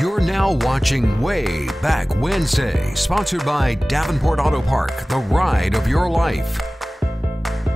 You're now watching Way Back Wednesday, sponsored by Davenport Auto Park, the ride of your life.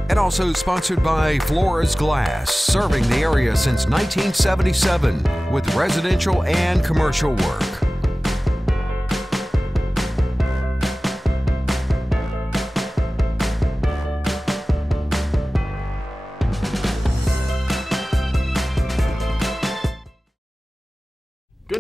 And also sponsored by Flora's Glass, serving the area since 1977 with residential and commercial work.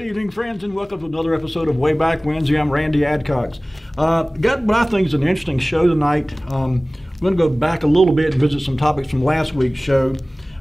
Good evening, friends, and welcome to another episode of Way Back Wednesday. I'm Randy Adcox. Uh, got what I think is an interesting show tonight. Um, we're going to go back a little bit and visit some topics from last week's show.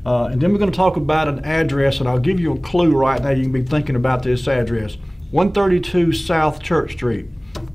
Uh, and then we're going to talk about an address, and I'll give you a clue right now. You can be thinking about this address 132 South Church Street.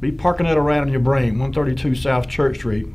Be parking that around in your brain 132 South Church Street.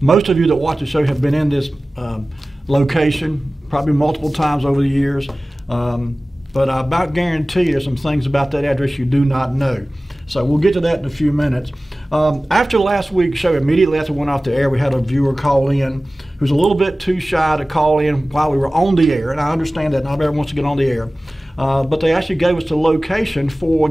Most of you that watch the show have been in this um, location probably multiple times over the years. Um, but I about guarantee there's some things about that address you do not know. So we'll get to that in a few minutes. Um, after last week's show, immediately after we went off the air, we had a viewer call in who's a little bit too shy to call in while we were on the air, and I understand that not everyone wants to get on the air. Uh, but they actually gave us the location for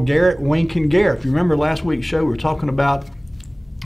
Garrett Wink and Garrett. If you remember last week's show, we were talking about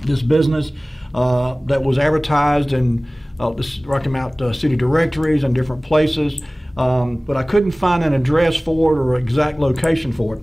this business uh, that was advertised in uh, Rocky Mount uh, city directories and different places um, but I couldn't find an address for it or exact location for it.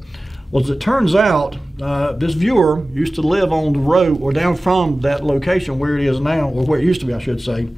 Well, as it turns out, uh, this viewer used to live on the road or down from that location where it is now, or where it used to be, I should say.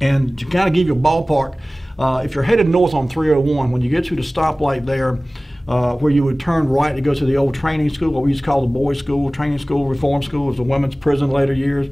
And to kind of give you a ballpark, uh, if you're headed north on 301, when you get to the stoplight there, uh, where you would turn right to go to the old training school, what we used to call the boys' school, training school, reform school, it was the women's prison later years,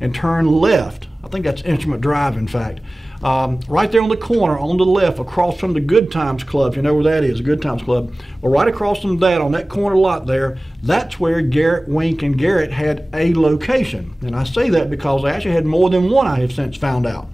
and turn left. I think that's Instrument Drive, in fact. Um, right there on the corner, on the left, across from the Good Times Club. You know where that is, Good Times Club. Well, right across from that, on that corner lot there, that's where Garrett Wink and Garrett had a location. And I say that because they actually had more than one, I have since found out.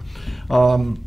Um,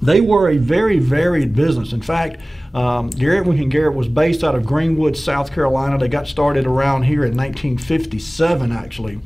they were a very varied business. In fact, um, Garrett Wink and Garrett was based out of Greenwood, South Carolina. They got started around here in 1957, actually.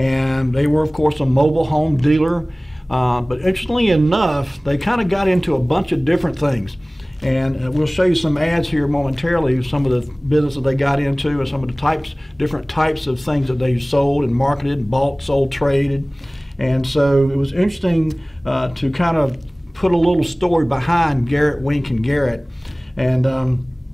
And they were, of course, a mobile home dealer uh, but interestingly enough, they kind of got into a bunch of different things. And uh, we'll show you some ads here momentarily, some of the business that they got into and some of the types, different types of things that they sold and marketed and bought, sold, traded. And so it was interesting uh, to kind of put a little story behind Garrett Wink and Garrett. And um,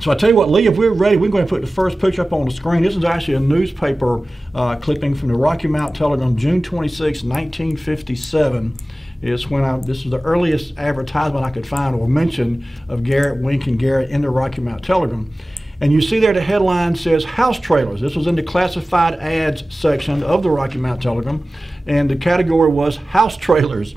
so I tell you what, Lee, if we're ready, we're going to put the first picture up on the screen. This is actually a newspaper uh, clipping from the Rocky Mount Telegram, June 26, 1957. It's when I, this is the earliest advertisement I could find or mention of Garrett Wink and Garrett in the Rocky Mount Telegram. And you see there the headline says house trailers. This was in the classified ads section of the Rocky Mount Telegram, and the category was house trailers.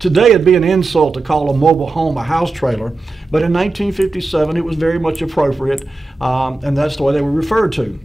Today it'd be an insult to call a mobile home a house trailer, but in 1957 it was very much appropriate, um, and that's the way they were referred to.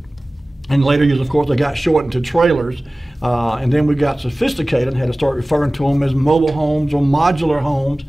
In later years, of course, they got shortened to trailers, uh, and then we got sophisticated and had to start referring to them as mobile homes or modular homes.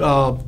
Uh,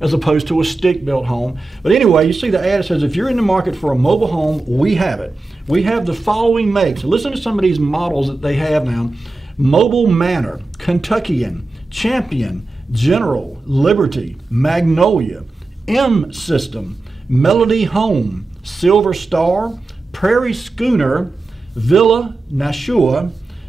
as opposed to a stick built home. But anyway, you see the ad says if you're in the market for a mobile home, we have it. We have the following makes. Listen to some of these models that they have now Mobile Manor, Kentuckian, Champion, General, Liberty, Magnolia, M System, Melody Home, Silver Star, Prairie Schooner, Villa Nashua,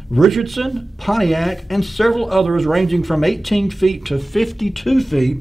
Richardson, Pontiac, and several others ranging from 18 feet to 52 feet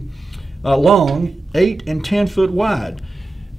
uh, long, 8 and 10 foot wide.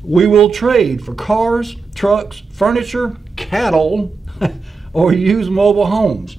We will trade for cars, trucks, furniture, cattle, or use mobile homes.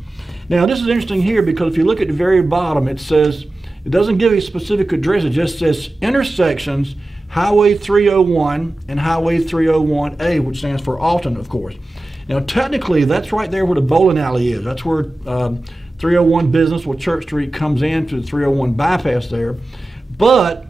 Now, this is interesting here because if you look at the very bottom, it says, it doesn't give a specific address, it just says intersections Highway 301 and Highway 301A, which stands for Alton, of course. Now, technically, that's right there where the bowling alley is. That's where um, 301 Business, where Church Street comes in to the 301 bypass there. But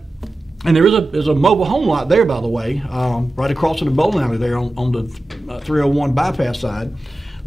and there is a there's a mobile home lot there, by the way, um, right across from the bowling alley there on, on the uh, 301 bypass side.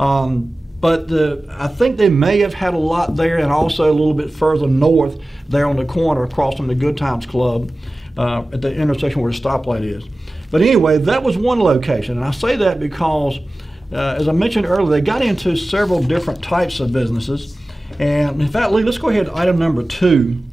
Um, but the, I think they may have had a lot there, and also a little bit further north there on the corner across from the Good Times Club uh, at the intersection where the stoplight is. But anyway, that was one location, and I say that because, uh, as I mentioned earlier, they got into several different types of businesses. And in fact, Lee, let's go ahead to item number two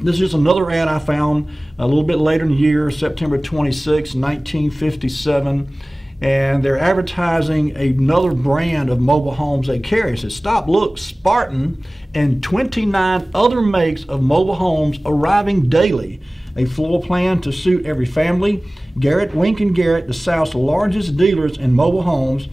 this is another ad I found a little bit later in the year, September 26, 1957 and they're advertising another brand of mobile homes they carry. It says, Stop, look, Spartan and 29 other makes of mobile homes arriving daily. A floor plan to suit every family. Garrett, Wink and Garrett, the South's largest dealers in mobile homes.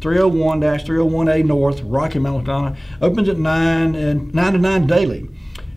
301-301A North, Rocky Mount, opens at 9 and 9 to 9 daily.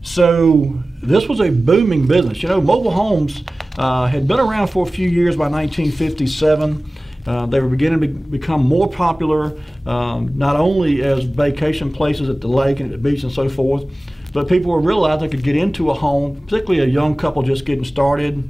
So this was a booming business. You know, mobile homes uh, had been around for a few years by 1957. Uh, they were beginning to be, become more popular, um, not only as vacation places at the lake and at the beach and so forth, but people were realizing they could get into a home, particularly a young couple just getting started,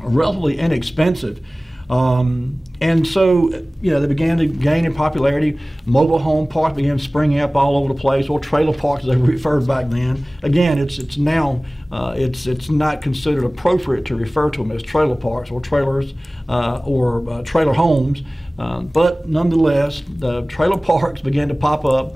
relatively inexpensive. Um, and so, you know, they began to gain in popularity. Mobile home parks began springing up all over the place, or trailer parks as they were referred back then. Again, it's it's now uh, it's it's not considered appropriate to refer to them as trailer parks or trailers uh, or uh, trailer homes. Um, but nonetheless, the trailer parks began to pop up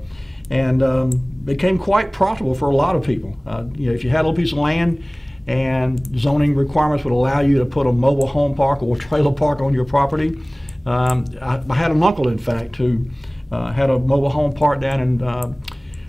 and um, became quite profitable for a lot of people. Uh, you know, if you had a little piece of land and zoning requirements would allow you to put a mobile home park or trailer park on your property. Um, I, I, had an uncle, in fact, who uh, had a mobile home park down in uh,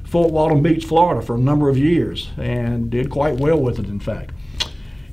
Fort Walton Beach, Florida, for a number of years and did quite well with it, in fact.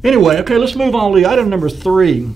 Anyway, okay, let's move on to item number three.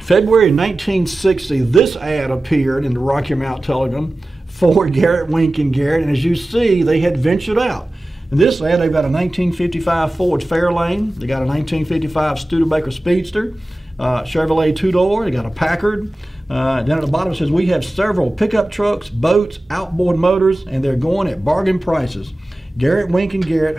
February 1960, this ad appeared in the Rocky Mount Telegram for Garrett Wink and Garrett, and as you see, they had ventured out. In this ad, they've got a 1955 Ford Fairlane. They got a 1955 Studebaker Speedster, uh, Chevrolet two-door. They got a Packard. Uh, down at the bottom it says we have several pickup trucks, boats, outboard motors, and they're going at bargain prices. Garrett Wink and Garrett,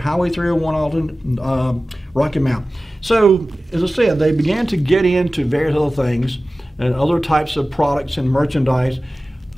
Highway 301 Alton, uh, Rocky Mount. So, as I said, they began to get into various other things and other types of products and merchandise.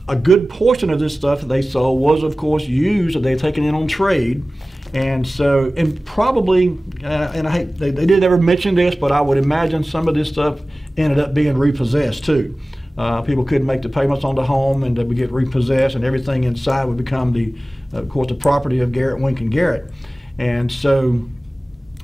A good portion of this stuff that they sold was, of course, used that they had taken in on trade. And so, and probably, uh, and I they, they did ever mention this, but I would imagine some of this stuff ended up being repossessed too. Uh, people couldn't make the payments on the home, and they would get repossessed, and everything inside would become the, of course, the property of Garrett Wink and Garrett. And so,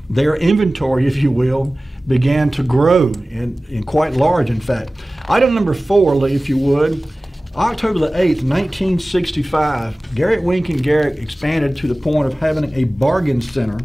their inventory, if you will, began to grow and, and quite large, in fact. Item number four, Lee, if you would, October the 8th, 1965, Garrett Wink and Garrett expanded to the point of having a bargain center.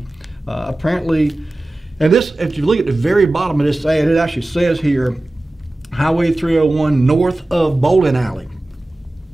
Uh, apparently, and this, if you look at the very bottom of this ad, it actually says here, Highway 301 north of Bowling Alley.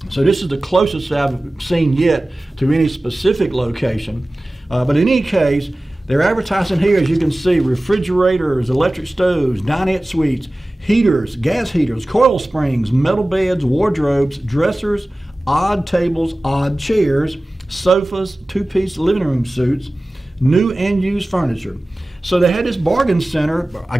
So this is the closest I've seen yet to any specific location. Uh, but in any case, they're advertising here, as you can see, refrigerators, electric stoves, dinette suites, heaters, gas heaters, coil springs, metal beds, wardrobes, dressers, odd tables, odd chairs, sofas, two-piece living room suites, new and used furniture. So they had this bargain center. I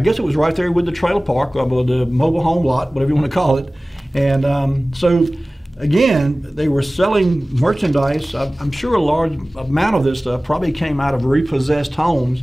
guess it was right there with the trailer park, or the mobile home lot, whatever you want to call it. And um, so again, they were selling merchandise. I'm sure a large amount of this stuff probably came out of repossessed homes,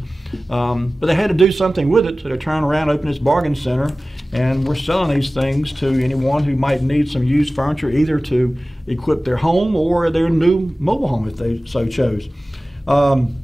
um, but they had to do something with it. So they turned around, opened this bargain center, and we're selling these things to anyone who might need some used furniture, either to equip their home or their new mobile home if they so chose. Um,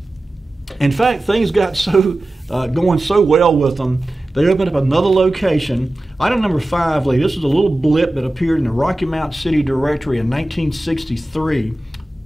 in fact, things got so uh, going so well with them they opened up another location. Item number five, Lee, this is a little blip that appeared in the Rocky Mount City Directory in 1963.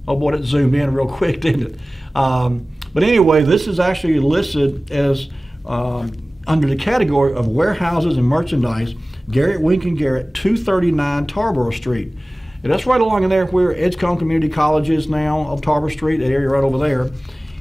Oh boy, it zoomed in real quick, didn't it? Um, but anyway, this is actually listed as um, under the category of warehouses and merchandise, Garrett Wink and Garrett, 239 Tarboro Street. And that's right along in there where Edgecombe Community College is now of Tarboro Street, that area right over there.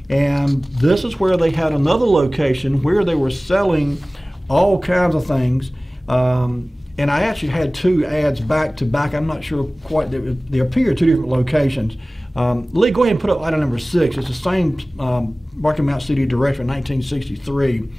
And this is where they had another location where they were selling all kinds of things. Um, and I actually had two ads back to back. I'm not sure quite, they, they appear at two different locations. Um, Lee, go ahead and put up item number six. It's the same um, Mount City Director in 1963.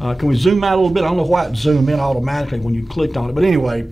Uh, can we zoom out a little bit? I don't know why it zoomed in automatically when you clicked on it, but anyway,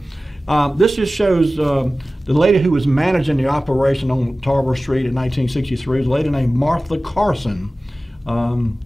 um, this just shows uh, the lady who was managing the operation on Tarboro Street in 1963 was a lady named Martha Carson. Um,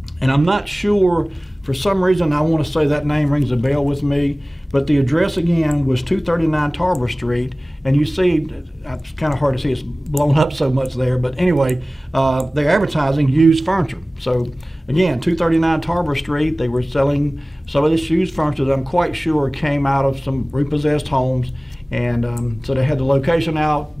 and I'm not sure for some reason, I want to say that name rings a bell with me. But the address again was 239 Tarboro Street, and you see, it's kind of hard to see, it's blown up so much there. But anyway, uh, they're advertising used furniture. So again, 239 Tarboro Street, they were selling some of this used furniture that I'm quite sure came out of some repossessed homes. And um, so they had the location out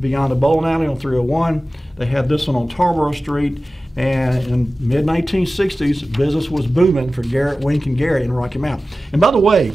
beyond the bowling alley on 301. They had this one on Tarboro Street. And in mid 1960s, business was booming for Garrett, Wink, and Garrett in Rocky Mount. And by the way,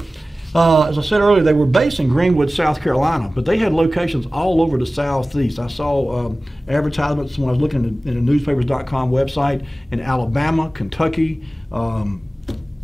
uh, as I said earlier, they were based in Greenwood, South Carolina, but they had locations all over the southeast. I saw um, advertisements when I was looking in the, newspapers.com website in Alabama, Kentucky, um,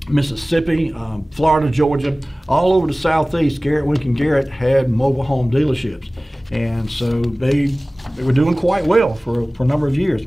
Mississippi, um, Florida, Georgia, all over the southeast. Garrett Wink and Garrett had mobile home dealerships, and so they they were doing quite well for for a number of years.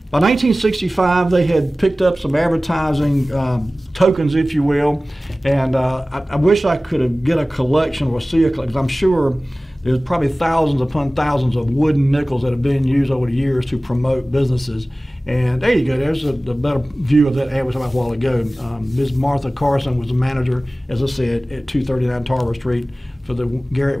By 1965, they had picked up some advertising um, tokens, if you will, and uh, I, I, wish I could have get a collection or see a collection. I'm sure there's probably thousands upon thousands of wooden nickels that have been used over the years to promote businesses. And there you go. There's a, better view of that ad was a while ago. Um, Ms. Martha Carson was the manager, as I said, at 239 Tarboro Street for the Garrett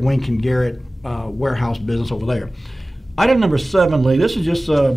Wink and Garrett uh, warehouse business over there. Item number seven, Lee. This is just. Uh,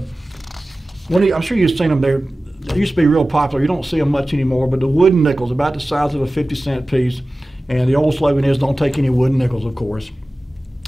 you, I'm sure you've seen them there. They used to be real popular. You don't see them much anymore, but the wooden nickels, about the size of a 50 cent piece. And the old slogan is don't take any wooden nickels, of course.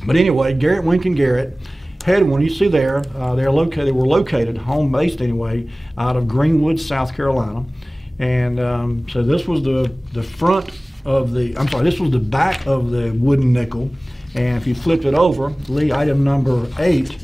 But anyway, Garrett Wink and Garrett had one. You see there, uh, they're located. They were located, home based anyway, out of Greenwood, South Carolina. And um, so this was the the front of the. I'm sorry, this was the back of the wooden nickel. And if you flipped it over, Lee, item number eight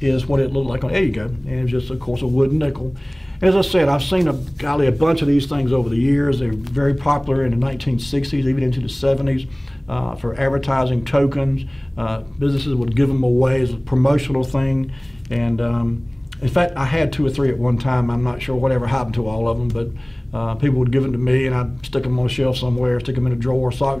is what it looked like on, there you go. And it's just, of course, a wooden nickel. As I said, I've seen a, golly, a bunch of these things over the years. They're very popular in the 1960s, even into the 70s, uh, for advertising tokens. Uh, businesses would give them away as a promotional thing. And um, in fact, I had two or three at one time. I'm not sure whatever happened to all of them, but uh, people would give them to me, and I'd stick them on a shelf somewhere, stick them in a drawer, sock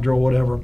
drawer, whatever.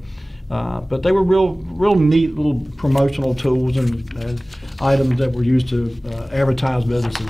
Uh, but they were real, real neat little promotional tools and, and items that were used to uh, advertise businesses.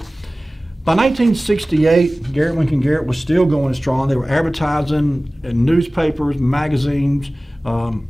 By 1968, Garrett Wink and Garrett was still going strong. They were advertising in newspapers, magazines, um,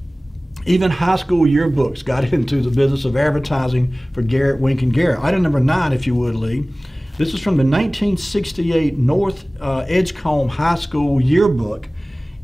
even high school yearbooks got into the business of advertising for Garrett Wink and Garrett. Item number nine, if you would, Lee. This is from the 1968 North uh, Edgecombe High School yearbook.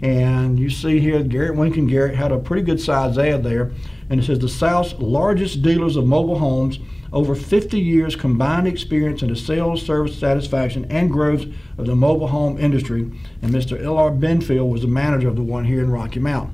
And you see here, Garrett Wink and Garrett had a pretty good size ad there. And it says the South's largest dealers of mobile homes, over 50 years combined experience in the sales, service, satisfaction, and growth of the mobile home industry. And Mr. L.R. Benfield was the manager of the one here in Rocky Mount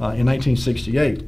uh, in 1968.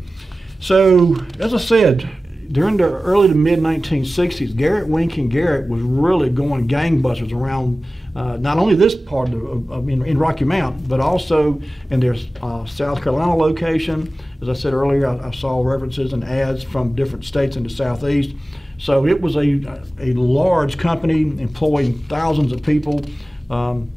So, as I said, during the early to mid 1960s, Garrett Wink and Garrett was really going gangbusters around uh, not only this part of, of in, in, Rocky Mount, but also in their uh, South Carolina location. As I said earlier, I, I, saw references and ads from different states in the southeast. So it was a, a large company employing thousands of people. Um,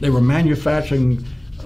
they were manufacturing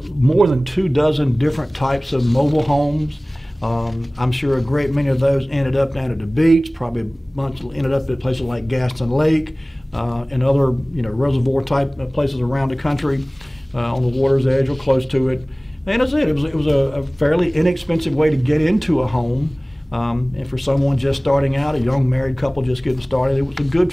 more than two dozen different types of mobile homes. Um, I'm sure a great many of those ended up down at the beach. Probably a bunch ended up at places like Gaston Lake uh, and other you know reservoir type places around the country uh, on the water's edge or close to it. And that's it. It was it was a, a fairly inexpensive way to get into a home. Um, and for someone just starting out, a young married couple just getting started, it was a good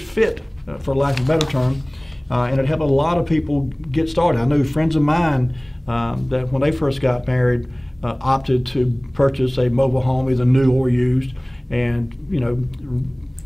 fit, uh, for lack of a better term. Uh, and it helped a lot of people get started. I know friends of mine um, that when they first got married, uh, opted to purchase a mobile home, either new or used, and you know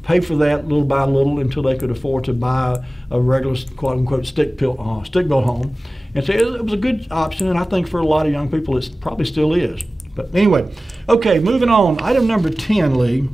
pay for that little by little until they could afford to buy a regular quote unquote stick built uh, stick built home. And so it was a good option, and I think for a lot of young people it probably still is. But anyway, okay, moving on. Item number ten, Lee.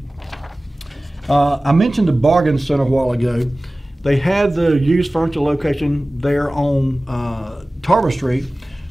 Uh, I mentioned the bargain center a while ago. They had the used furniture location there on uh, Tarboro Street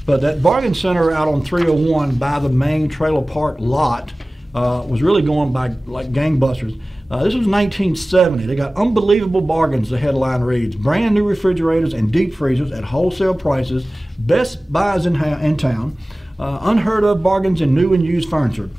but that bargain center out on 301 by the main trailer park lot uh, was really going by like gangbusters. Uh, this was 1970. They got unbelievable bargains, the headline reads. Brand new refrigerators and deep freezers at wholesale prices, best buys in, in town, uh, unheard of bargains in new and used furniture.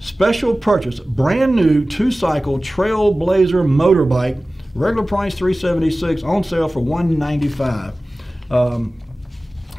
Special purchase, brand new two cycle Trailblazer motorbike, regular price 376 on sale for 195 um,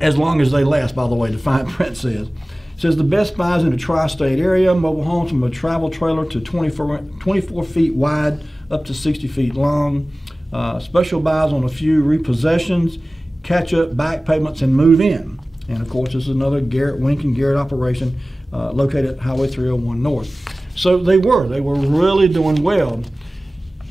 as long as they last, by the way, the fine print says. It says the best buys in the tri-state area, mobile homes from a travel trailer to 24, 24 feet wide up to 60 feet long. Uh, special buys on a few repossessions, catch up back payments, and move in. And of course, this is another Garrett Wink and Garrett operation uh, located at Highway 301 North. So they were, they were really doing well.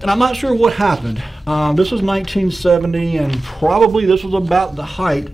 And I'm not sure what happened. Um, this was 1970, and probably this was about the height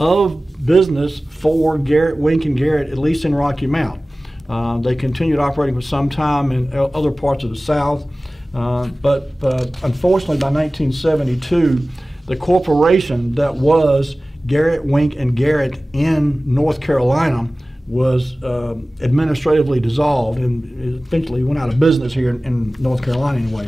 of business for Garrett Wink and Garrett, at least in Rocky Mount. Uh, they continued operating for some time in other parts of the South, uh, but uh, unfortunately by 1972, the corporation that was Garrett Wink and Garrett in North Carolina was uh, administratively dissolved and eventually went out of business here in, in North Carolina anyway.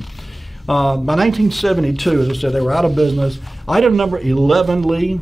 Uh, by 1972, as I said, they were out of business. Item number 11, Lee.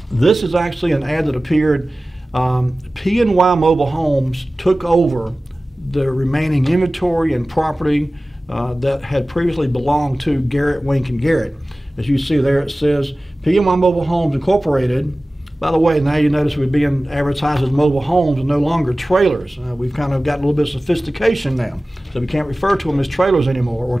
This is actually an ad that appeared. Um, P&Y Mobile Homes took over the remaining inventory and property uh, that had previously belonged to Garrett Wink and Garrett. As you see there, it says P&Y Mobile Homes Incorporated by the way, now you notice we're being advertised as mobile homes and no longer trailers. Uh, we've kind of got a little bit of sophistication now. So we can't refer to them as trailers anymore or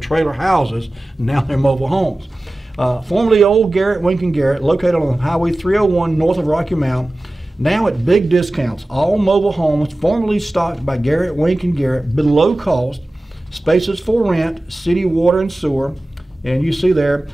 trailer houses. Now they're mobile homes. Uh, formerly old Garrett Wink and Garrett, located on Highway 301 north of Rocky Mount, now at big discounts. All mobile homes formerly stocked by Garrett Wink and Garrett below cost, spaces for rent, city water and sewer. And you see there,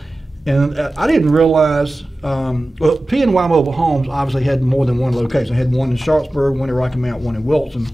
and uh, I didn't realize, um, well, P&Y Mobile Homes obviously had more than one location. They had one in Sharpsburg, one in Rocky Mount, one in Wilson.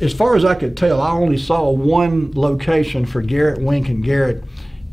As far as I could tell, I only saw one location for Garrett Wink and Garrett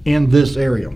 in this area.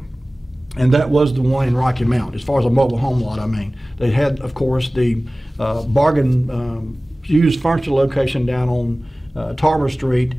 And that was the one in Rocky Mount, as far as a mobile home lot, I mean. They had, of course, the uh, bargain um, used furniture location down on uh, Tarboro Street.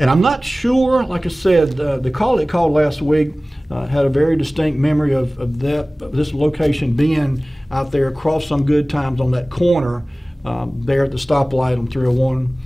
And I'm not sure, like I said, uh, the call that called last week, uh, had a very distinct memory of, of that of this location being out there across some good times on that corner um, there at the stoplight on 301.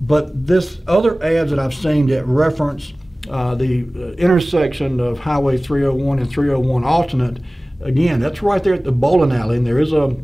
But this other ads that I've seen that reference uh, the uh, intersection of Highway 301 and 301 alternate, again, that's right there at the bowling alley. And there is a,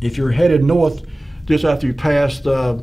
if you're headed north, just after you pass uh,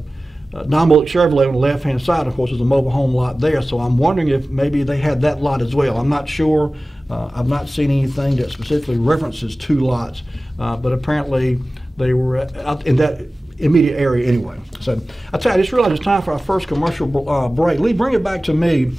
uh, Chevrolet on the left hand side, of course, is a mobile home lot there. So I'm wondering if maybe they had that lot as well. I'm not sure. Uh, I've not seen anything that specifically references two lots, uh, but apparently they were out in that immediate area anyway. So I tell you, I just realized it's time for our first commercial uh, break. Lee, bring it back to me.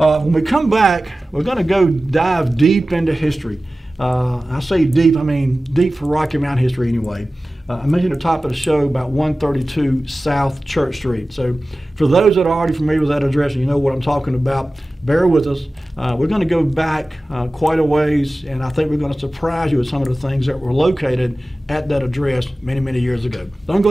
Uh, when we come back, we're going to go dive deep into history. Uh, I say deep, I mean deep for Rocky Mountain history anyway. Uh, I mentioned at the top of the show about 132 South Church Street. So for those that are already familiar with that address and you know what I'm talking about, bear with us. Uh, we're going to go back uh, quite a ways, and I think we're going to surprise you with some of the things that were located at that address many, many years ago. Don't go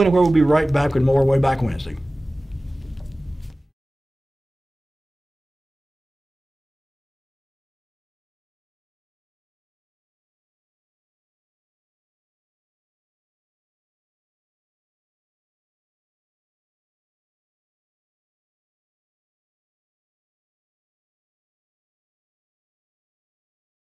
anywhere. We'll be right back with more Way Back Wednesday.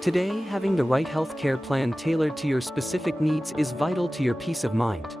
Today, having the right healthcare plan tailored to your specific needs is vital to your peace of mind.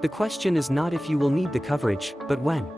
The question is not if you will need the coverage, but when.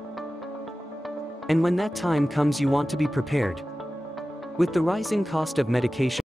And when that time comes you want to be prepared. With the rising cost of medication,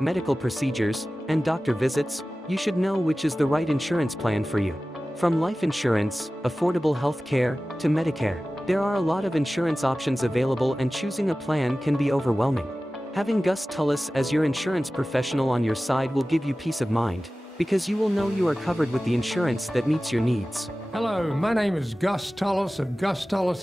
medical procedures, and doctor visits, you should know which is the right insurance plan for you. From life insurance, affordable health care, to Medicare. There are a lot of insurance options available and choosing a plan can be overwhelming. Having Gus Tullis as your insurance professional on your side will give you peace of mind, because you will know you are covered with the insurance that meets your needs. Hello, my name is Gus Tullis of Gus Tullis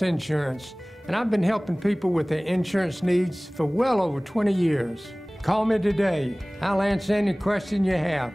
Insurance, and I've been helping people with their insurance needs for well over 20 years. Call me today. I'll answer any question you have.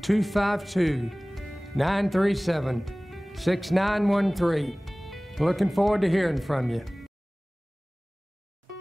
252 937 6913. Looking forward to hearing from you.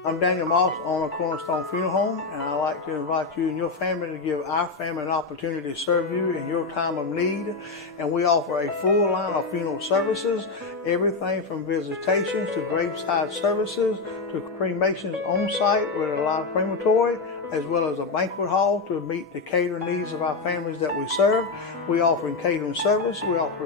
I'm Daniel Moss, owner of Cornerstone Funeral Home, and I'd like to invite you and your family to give our family an opportunity to serve you in your time of need. And we offer a full line of funeral services, everything from visitations to graveside services to cremations on site with a live crematory, as well as a banquet hall to meet the catering needs of our families that we serve. We offer catering service, we offer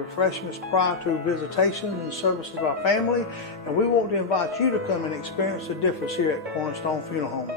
refreshments prior to visitations and services of our family, and we want to invite you to come and experience the difference here at Cornerstone Funeral Home.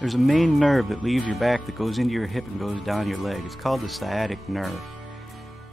There's a main nerve that leaves your back that goes into your hip and goes down your leg. It's called the sciatic nerve.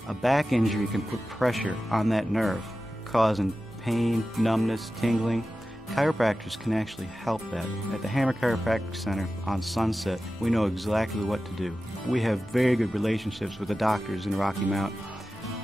A back injury can put pressure on that nerve, causing pain, numbness, tingling. Chiropractors can actually help that. At the Hammer Chiropractic Center on Sunset, we know exactly what to do. We have very good relationships with the doctors in Rocky Mount.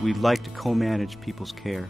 We like to co manage people's care.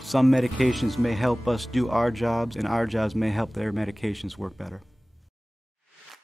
Some medications may help us do our jobs, and our jobs may help their medications work better.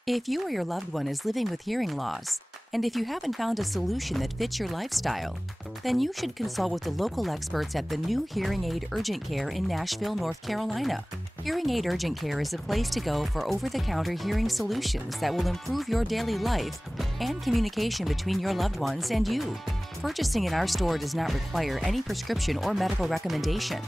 If you or your loved one is living with hearing loss, and if you haven't found a solution that fits your lifestyle, then you should consult with the local experts at the new Hearing Aid Urgent Care in Nashville, North Carolina. Hearing Aid Urgent Care is a place to go for over the counter hearing solutions that will improve your daily life and communication between your loved ones and you. Purchasing in our store does not require any prescription or medical recommendation.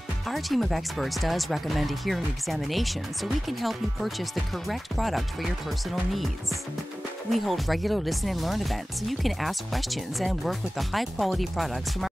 Our team of experts does recommend a hearing examination so we can help you purchase the correct product for your personal needs. We hold regular listen and learn events so you can ask questions and work with the high quality products from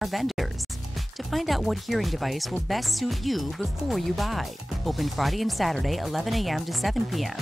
our vendors to find out what hearing device will best suit you before you buy. Open Friday and Saturday, 11 a.m. to 7 p.m.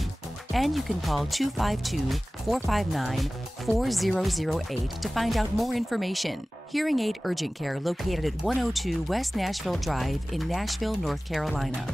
And you can call 252 459 4008 to find out more information. Hearing Aid Urgent Care located at 102 West Nashville Drive in Nashville, North Carolina.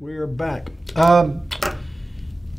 Back. We're back. Um,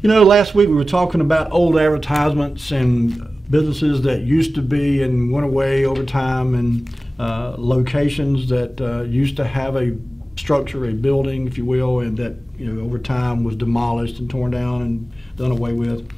you know, last week we were talking about old advertisements and businesses that used to be and went away over time, and uh, locations that uh, used to have a structure, a building, if you will, and that you know over time was demolished and torn down and done away with.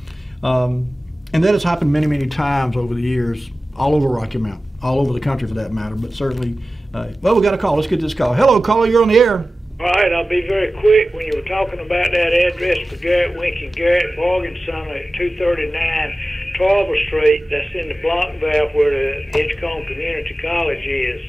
Um, and that has happened many, many times over the years, all over Rocky Mount, all over the country for that matter. But certainly, uh, well, we got a call. Let's get this call. Hello, caller. You're on the air. All right, I'll be very quick. When you were talking about that address for Garrett Wink and Garrett Morgan Son at 239 Tarboro Street, that's in the block valve where the Edgecombe Community College is.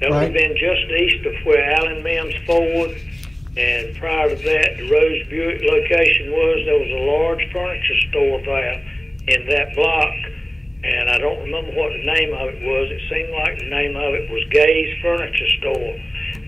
That would have been just east of where Allen Mims Ford and prior to that, the Rose Buick location was. There was a large furniture store there in that block, and I don't remember what the name of it was. It seemed like the name of it was Gay's Furniture Store,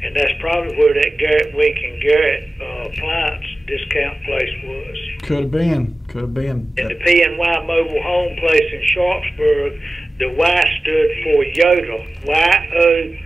and that's probably where that Garrett Wink and Garrett uh, appliance discount place was. Could have been. Could have been. And the PNY Mobile Home Place in Sharpsburg, the Y stood for Yoder, Y O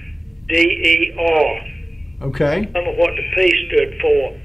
D E R. Okay. Remember what the P stood for.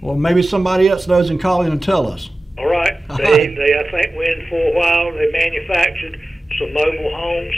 Well, maybe somebody else knows and call in and tell us. All right. They, right. they, I think, went for a while. They manufactured some mobile homes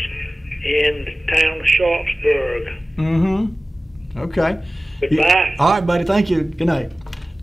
in the town of Sharpsburg. Mm-hmm. Okay. Goodbye. All right, buddy. Thank you. Good night.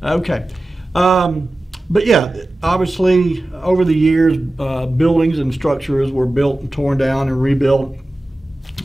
Okay. Um, but yeah, obviously, over the years, uh, buildings and structures were built and torn down and rebuilt.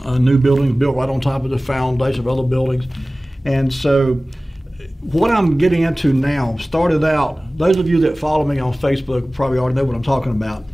Uh, new buildings built right on top of the foundation of other buildings. And so, what I'm getting into now started out, those of you that follow me on Facebook probably already know what I'm talking about.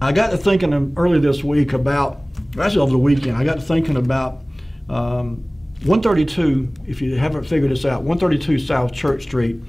I got to thinking early this week about, actually over the weekend, I got to thinking about um, 132, if you haven't figured this out, 132 South Church Street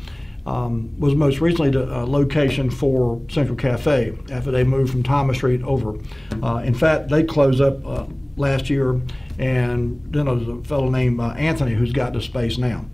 um, was most recently the uh, location for Central Cafe after they moved from Thomas Street over. Uh, in fact, they closed up uh, last year, and then there's a fellow named uh, Anthony who's got the space now.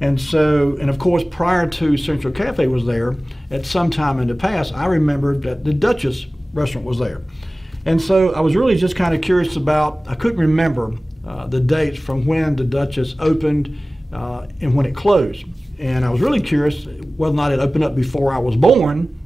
And so, and of course, prior to Central Cafe was there, at some time in the past, I remembered that the Duchess restaurant was there. And so I was really just kind of curious about, I couldn't remember uh, the dates from when the Duchess opened uh, and when it closed. And I was really curious whether or not it opened up before I was born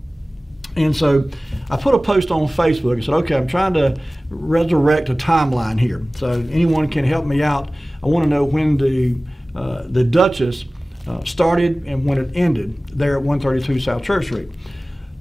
And so I put a post on Facebook and said, okay, I'm trying to resurrect a timeline here. So anyone can help me out. I want to know when the, uh, the Duchess uh, started and when it ended there at 132 South Church Street.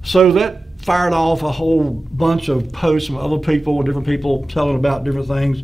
So that fired off a whole bunch of posts from other people, different people telling about different things.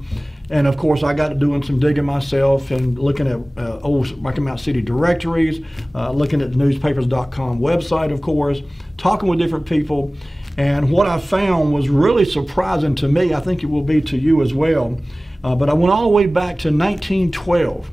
And of course, I got to doing some digging myself and looking at uh, old Rocky Mount City directories, uh, looking at the newspapers.com website, of course, talking with different people. And what I found was really surprising to me. I think it will be to you as well. Uh, but I went all the way back to 1912.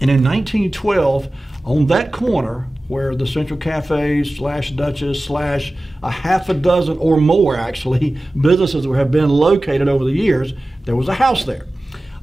And in 1912, on that corner where the Central Cafe slash Duchess slash a half a dozen or more actually businesses have been located over the years, there was a house there.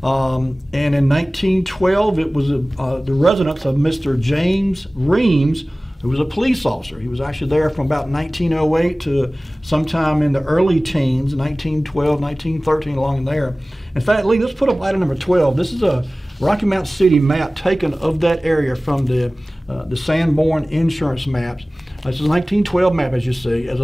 Um, and in 1912, it was uh, the residence of Mr. James Reams, who was a police officer. He was actually there from about 1908 to sometime in the early teens, 1912, 1913, along there. In fact, Lee, let's put up item number 12. This is a Rocky Mount City map taken of that area from the uh, the Sanborn insurance maps. This is a 1912 map, as you see, as I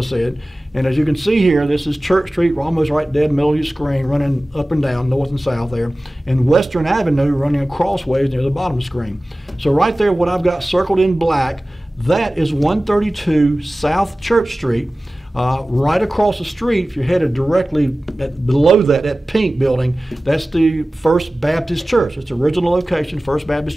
said. And as you can see here, this is Church Street, we're almost right dead middle of your screen, running up and down, north and south there, and Western Avenue running crossways near the bottom of the screen. So right there, what I've got circled in black, that is 132 South Church Street. Uh, right across the street, if you're headed directly at, below that, that pink building, that's the First Baptist Church. It's the original location, First Baptist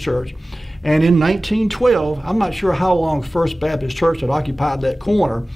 Church. And in 1912, I'm not sure how long First Baptist Church had occupied that corner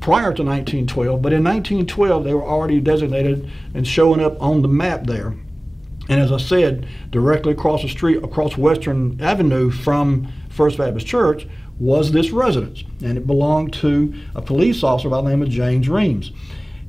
prior to 1912, but in 1912 they were already designated and showing up on the map there. And as I said, directly across the street, across Western Avenue from First Baptist Church, was this residence, and it belonged to a police officer by the name of James Reams.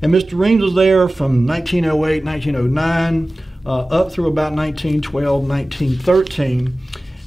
And Mr. Reams was there from 1908, 1909, uh, up through about 1912, 1913.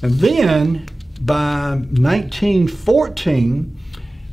And then by 1914,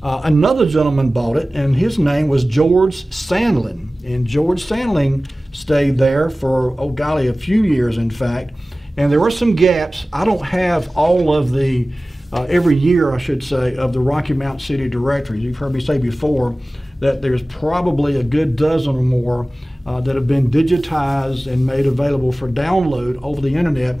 uh, another gentleman bought it, and his name was George Sandlin. And George Sandlin stayed there for, oh golly, a few years, in fact. And there were some gaps. I don't have all of the uh, every year, I should say, of the Rocky Mount City directories. You've heard me say before that there's probably a good dozen or more uh, that have been digitized and made available for download over the internet.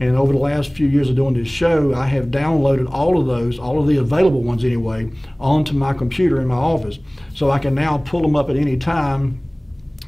And over the last few years of doing this show, I have downloaded all of those, all of the available ones anyway, onto my computer in my office. So I can now pull them up at any time.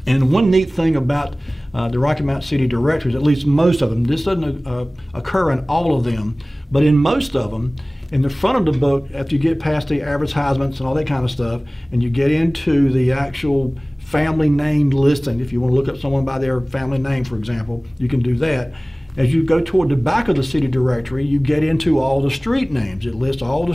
And one neat thing about uh, the Rocky Mount City directories, at least most of them. This doesn't uh, occur in all of them, but in most of them, in the front of the book, after you get past the advertisements and all that kind of stuff, and you get into the actual family name listing, if you want to look up someone by their family name, for example, you can do that. As you go toward the back of the city directory, you get into all the street names. It lists all the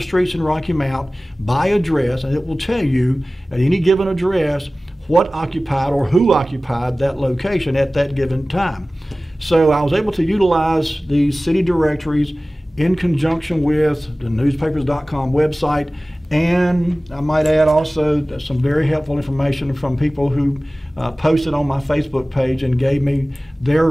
streets in Rocky Mount by address, and it will tell you at any given address what occupied or who occupied that location at that given time. So I was able to utilize these city directories in conjunction with the newspapers.com website and I might add also some very helpful information from people who uh, posted on my Facebook page and gave me their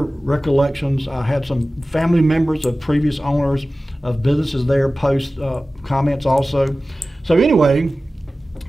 recollections. I had some family members of previous owners of businesses there post uh, comments also. So anyway,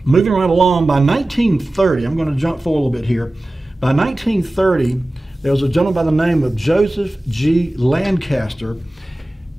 moving right along, by 1930, I'm going to jump forward a little bit here. By 1930, there was a gentleman by the name of Joseph G. Lancaster.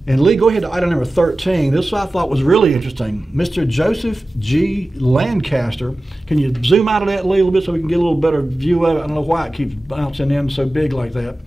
And Lee, go ahead to item number 13. This I thought was really interesting. Mr. Joseph G. Lancaster. Can you zoom out of that, Lee, a little bit so we can get a little better view of it? I don't know why it keeps bouncing in so big like that.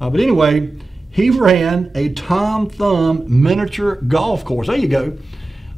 Uh, but anyway, he ran a Tom Thumb miniature golf course. There you go.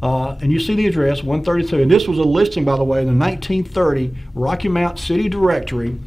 Uh, and you see the address, 132. And this was a listing, by the way, in the 1930 Rocky Mount City Directory.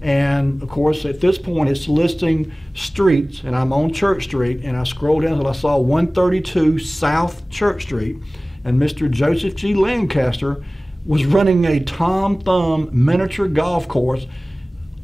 And of course, at this point, it's listing streets, and I'm on Church Street, and I scrolled down until I saw 132 South Church Street, and Mr. Joseph G. Lancaster was running a Tom Thumb miniature golf course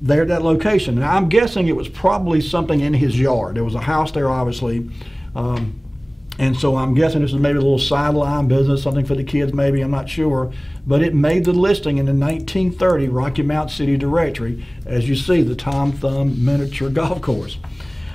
there at that location. And I'm guessing it was probably something in his yard. There was a house there, obviously. Um, and so I'm guessing this is maybe a little sideline business, something for the kids, maybe, I'm not sure. But it made the listing in the 1930 Rocky Mount City Directory, as you see, the Tom Thumb Miniature Golf Course.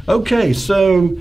Okay, so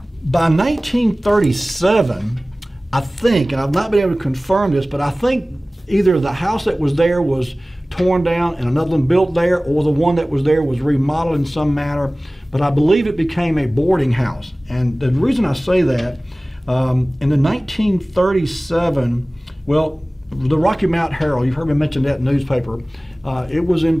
by 1937, I think, and I've not been able to confirm this, but I think either the house that was there was torn down and another one built there, or the one that was there was remodeled in some manner. But I believe it became a boarding house. And the reason I say that, um, in the 1937, well, the Rocky Mount Herald, you've heard me mention that newspaper. Uh, it was in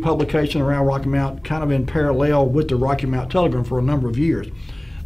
publication around Rocky Mount, kind of in parallel with the Rocky Mount Telegram for a number of years.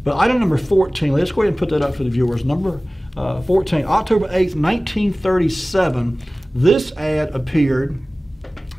But item number 14, let's go ahead and put that up for the viewers. Number uh, 14, October 8th, 1937, this ad appeared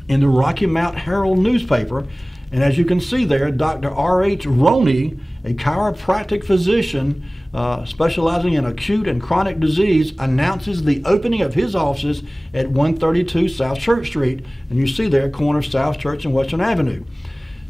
in the Rocky Mount Herald newspaper. And as you can see there, Dr. R.H. Roney, a chiropractic physician uh, specializing in acute and chronic disease, announces the opening of his offices at 132 South Church Street. And you see there, corner South Church and Western Avenue.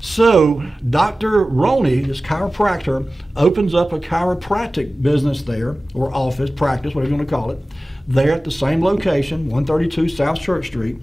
So, Dr. Roney, this chiropractor, opens up a chiropractic business there, or office, practice, whatever you want to call it, there at the same location, 132 South Church Street.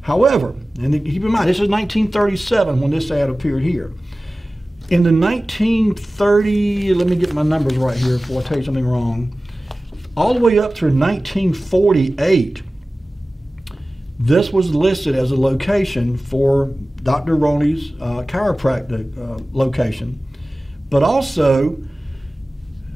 However, and keep in mind, this is 1937 when this ad appeared here. In the 1930, let me get my numbers right here before I tell you something wrong, all the way up through 1948, this was listed as a location for Dr. Roney's uh, chiropractic uh, location. But also,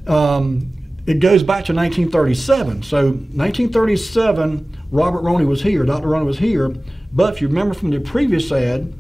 um, it goes back to 1937. So 1937, Robert Roney was here, Dr. Roney was here. But if you remember from the previous ad,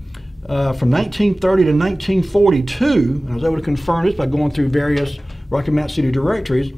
uh, from 1930 to 1942, and I was able to confirm this by going through various Rocky Mount City directories,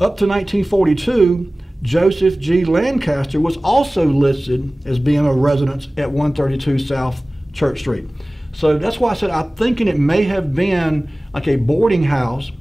up to 1942, Joseph G. Lancaster was also listed as being a residence at 132 South Church Street. So that's why I said I'm thinking it may have been like a boarding house,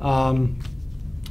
um,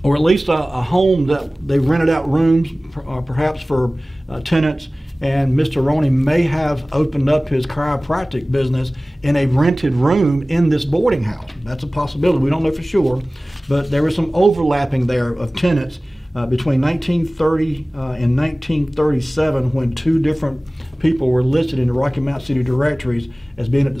or at least a, a, home that they rented out rooms, uh, perhaps for uh, tenants. And Mr. Roney may have opened up his chiropractic business in a rented room in this boarding house. That's a possibility. We don't know for sure, but there was some overlapping there of tenants uh, between 1930 uh, and 1937 when two different people were listed in the Rocky Mount City directories as being at the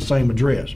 same address.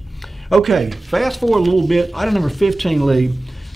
Okay, fast forward a little bit. Item number 15, Lee.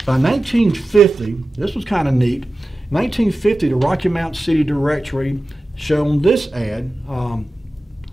By 1950, this was kind of neat. 1950, the Rocky Mount City directory showed this ad. Um,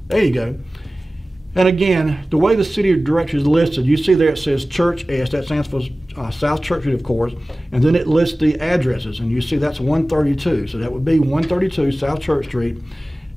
there you go. And again, the way the city directory is listed, you see there it says Church S, that stands for uh, South Church Street, of course, and then it lists the addresses, and you see that's 132. So that would be 132 South Church Street.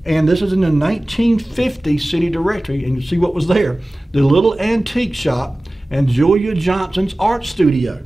And this is in the 1950 city directory, and you see what was there the little antique shop and Julia Johnson's art studio.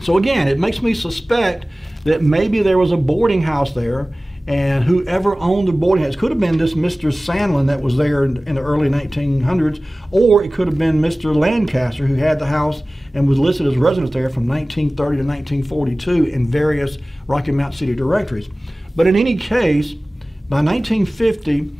So again, it makes me suspect that maybe there was a boarding house there and whoever owned the boarding house could have been this Mr. Sandlin that was there in, in, the early 1900s, or it could have been Mr. Lancaster who had the house and was listed as residence there from 1930 to 1942 in various Rocky Mount City directories. But in any case, by 1950,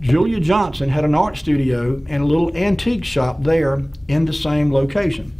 Julia Johnson had an art studio and a little antique shop there in the same location.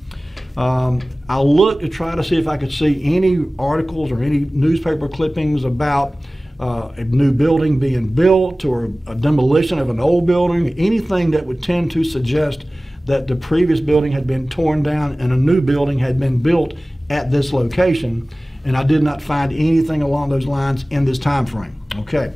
Um, I looked to try to see if I could see any articles or any newspaper clippings about uh, a new building being built or a demolition of an old building, anything that would tend to suggest that the previous building had been torn down and a new building had been built at this location. And I did not find anything along those lines in this time frame. Okay,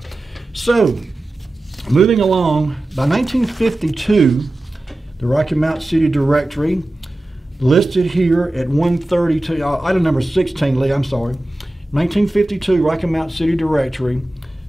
so moving along, by 1952, the Rocky Mount City Directory listed here at 132, uh, item number 16, Lee, I'm sorry, 1952 Rocky Mount City Directory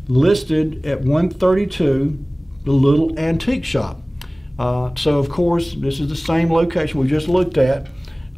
listed at 132 the little antique shop. Uh, so of course this is the same location we just looked at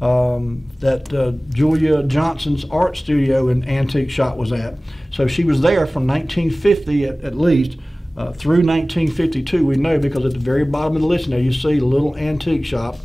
um, that uh, Julia Johnson's art studio and antique shop was at. So she was there from 1950 at, at least uh, through 1952. We know because at the very bottom of the list now you see the little antique shop.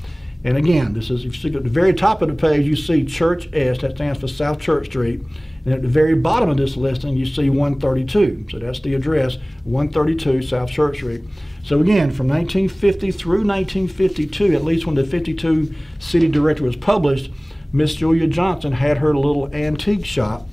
And again, this is if you see at the very top of the page you see Church S, that stands for South Church Street. And at the very bottom of this listing, you see 132. So that's the address, 132 South Church Street. So again, from 1950 through 1952, at least when the 52 city director was published, Miss Julia Johnson had her little antique shop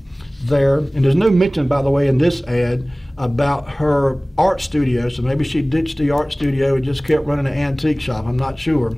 there. And there's no mention, by the way, in this ad about her art studio. So maybe she ditched the art studio and just kept running an antique shop. I'm not sure.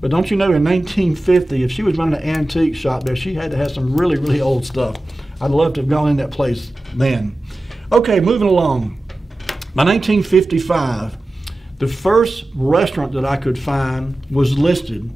But don't you know, in 1950, if she was running an antique shop there, she had to have some really, really old stuff. I'd love to have gone in that place then. Okay, moving along. by 1955, the first restaurant that I could find was listed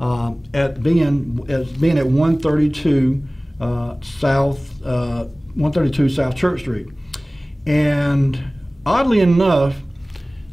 um, at being as being at 132 uh, South uh, 132 South Church Street, and oddly enough,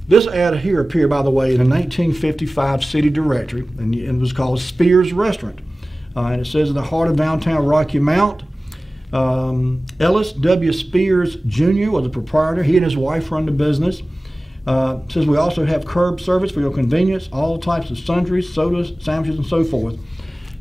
this ad here appeared, by the way, in a 1955 city directory, and it was called Spears Restaurant. Uh, and it says in the heart of downtown Rocky Mount. Um, Ellis W. Spears Jr. was the proprietor. He and his wife run the business. Uh, says we also have curb service for your convenience, all types of sundries, sodas, sandwiches, and so forth.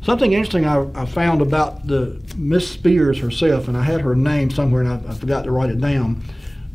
Something interesting I, I found about the Miss Spears herself, and I had her name somewhere and I, I forgot to write it down.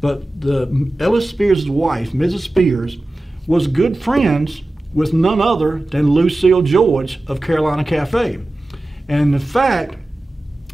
But the Ellis Spears' wife, Mrs. Spears, was good friends with none other than Lucille George of Carolina Cafe. And in fact,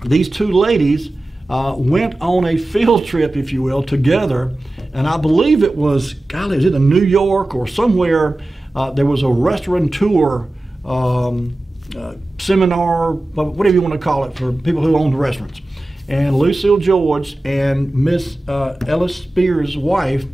these two ladies uh, went on a field trip, if you will, together. And I believe it was, golly, was it in New York or somewhere? Uh, there was a restaurateur um, uh, seminar, whatever you want to call it, for people who own restaurants and Lucille George and Miss uh, Ellis Spears' wife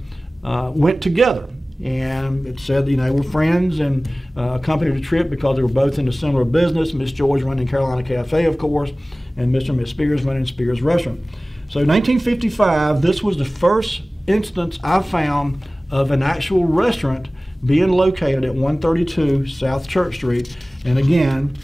uh, went together. And it said, you know, they were friends and uh, accompanied the trip because they were both in a similar business. Miss George running Carolina Cafe, of course, and Mr. Miss Spears running Spears Restaurant. So 1955, this was the first instance I found of an actual restaurant being located at 132 South Church Street. And again,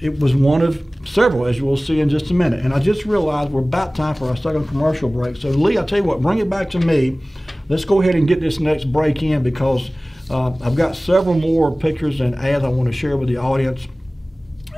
it was one of several, as you will see in just a minute. And I just realized we're about time for our second commercial break. So, Lee, I tell you what, bring it back to me. Let's go ahead and get this next break in because uh, I've got several more pictures and ads I want to share with the audience.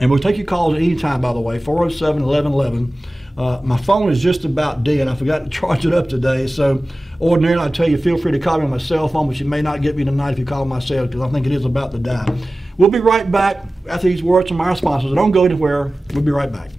And we'll take your calls at any time, by the way, 407 1111. Uh, my phone is just about dead. I forgot to charge it up today. So, ordinarily, I tell you, feel free to call me on my cell phone, but you may not get me tonight if you call my cell because I think it is about to die. We'll be right back after these words from our sponsors. Don't go anywhere. We'll be right back.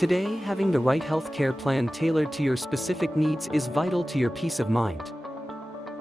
Today, having the right healthcare plan tailored to your specific needs is vital to your peace of mind.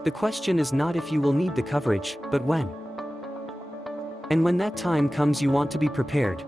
The question is not if you will need the coverage, but when. And when that time comes you want to be prepared.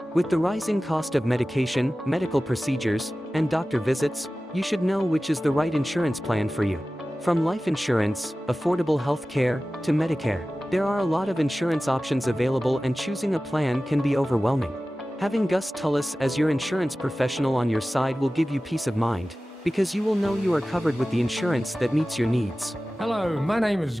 With the rising cost of medication, medical procedures, and doctor visits, you should know which is the right insurance plan for you. From life insurance, affordable health care, to Medicare, there are a lot of insurance options available and choosing a plan can be overwhelming. Having Gus Tullis as your insurance professional on your side will give you peace of mind, because you will know you are covered with the insurance that meets your needs. Hello, my name is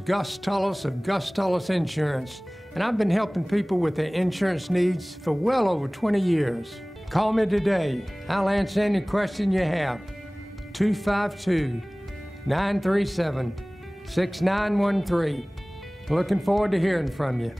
Gus Tullis of Gus Tullis Insurance, and I've been helping people with their insurance needs for well over 20 years. Call me today. I'll answer any question you have. 252 937 6913. Looking forward to hearing from you.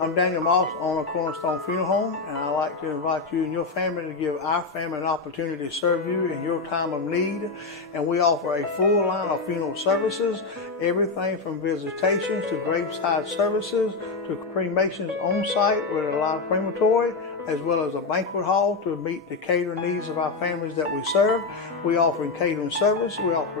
I'm Daniel Moss, owner of Cornerstone Funeral Home, and like to invite you and your family to give our family an opportunity to serve you in your time of need. And we offer a full line of funeral services, everything from visitations to graveside services to cremations on site with a live crematory, as well as a banquet hall to meet the catering needs of our families that we serve. We offer catering service. We offer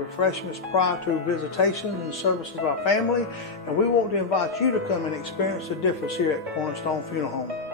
refreshments prior to visitations and services of our family. And we want to invite you to come and experience the difference here at Cornerstone Funeral Home.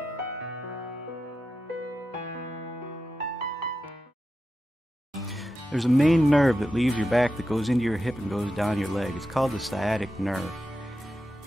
There's a main nerve that leaves your back that goes into your hip and goes down your leg. It's called the sciatic nerve.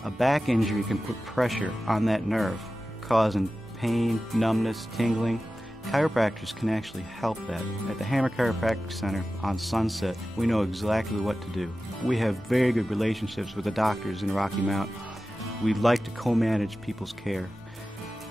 A back injury can put pressure on that nerve, causing pain, numbness, tingling. Chiropractors can actually help that. At the Hammer Chiropractic Center on Sunset, we know exactly what to do. We have very good relationships with the doctors in Rocky Mount. We like to co-manage people's care.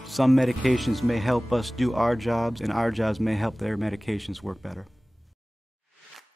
Some medications may help us do our jobs, and our jobs may help their medications work better.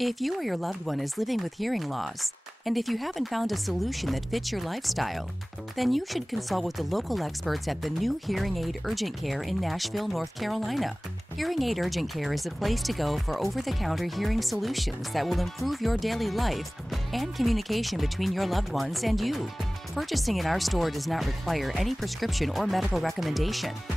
If you or your loved one is living with hearing loss, and if you haven't found a solution that fits your lifestyle, then you should consult with the local experts at the new Hearing Aid Urgent Care in Nashville, North Carolina. Hearing Aid Urgent Care is a place to go for over the counter hearing solutions that will improve your daily life and communication between your loved ones and you. Purchasing in our store does not require any prescription or medical recommendation.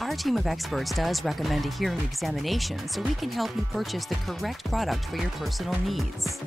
Our team of experts does recommend a hearing examination so we can help you purchase the correct product for your personal needs.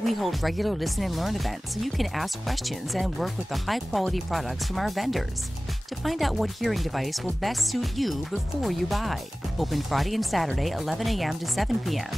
We hold regular listen and learn events so you can ask questions and work with the high quality products from our vendors to find out what hearing device will best suit you before you buy. Open Friday and Saturday, 11 a.m. to 7 p.m.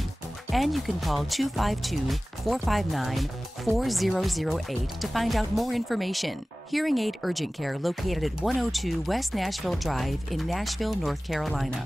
And you can call 252 459 4008 to find out more information. Hearing Aid Urgent Care located at 102 West Nashville Drive in Nashville, North Carolina.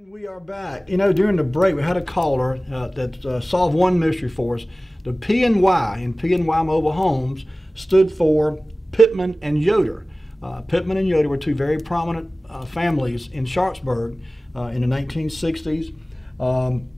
And we are back. You know, during the break, we had a caller uh, that uh, solved one mystery for us. The PNY in PNY Mobile Homes stood for Pittman and Yoder. Uh, Pittman and Yoder were two very prominent uh, families in Sharpsburg uh, in the 1960s. Um,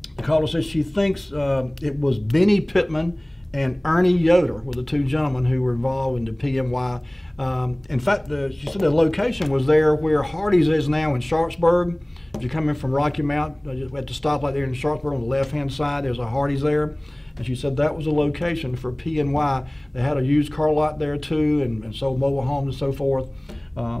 the caller says she thinks uh, it was Benny Pittman and Ernie Yoder were the two gentlemen who were involved in the PNY. Um, in fact, the, she said the location was there where Hardee's is now in Sharpsburg. If you're coming from Rocky Mount, uh, just at the stoplight there in Sharpsburg on the left-hand side, there's a Hardee's there. And she said that was a location for PNY. They had a used car lot there too and, and sold mobile homes and so forth. Uh,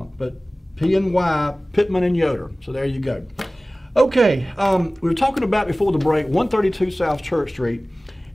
but PNY, Pittman and Yoder. So there you go. Okay, um, we were talking about before the break 132 South Church Street.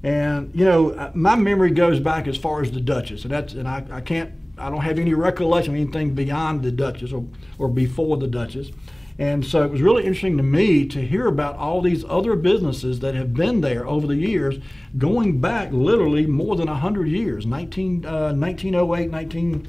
And, you know, uh, my memory goes back as far as the Duchess. And, that's, and I, I can't, I don't have any recollection of anything beyond the Duchess or, or before the Duchess. And so it was really interesting to me to hear about all these other businesses that have been there over the years, going back literally more than 100 years 19, uh, 1908, 19,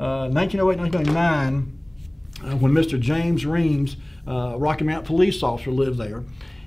uh, 1908, 1909, uh, when Mr. James Reams, uh, Rocky Mount police officer, lived there.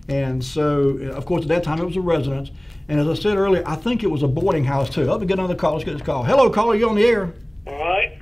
And so, uh, of course, at that time it was a residence. And as I said earlier, I think it was a boarding house too. Let me get another call. Let's get this call. Hello, caller. You on the air? All right.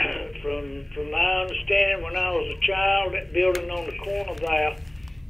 From from my understanding, when I was a child, that building on the corner there,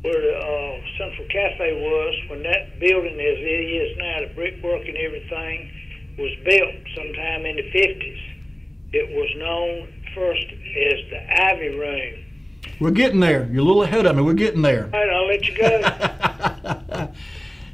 where the uh, Central Cafe was, when that building as it is now, the brickwork and everything, was built sometime in the 50s. It was known first as the Ivy Room. We're getting there. You're a little ahead of me. We're getting there. All right, I'll let you go.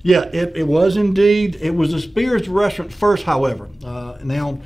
Yeah, it, it was indeed. It was the Spears restaurant first, however. Uh, now,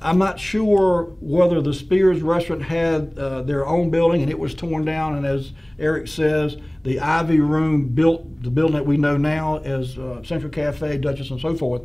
I'm not sure whether the Spears restaurant had uh, their own building and it was torn down. And as Eric says, the Ivy Room built the building that we know now as uh, Central Cafe, Duchess, and so forth.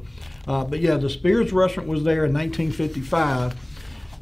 Uh, but yeah, the Spears restaurant was there in 1955.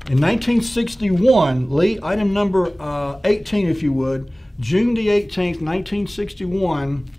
In 1961, Lee, item number uh, 18, if you would, June the 18th, 1961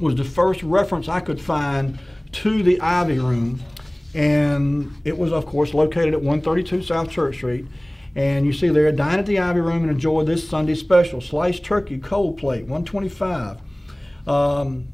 was the first reference I could find to the Ivy Room. And it was, of course, located at 132 South Church Street. And you see there, dine at the Ivy Room and enjoy this Sunday special sliced turkey, cold plate, 125. Um,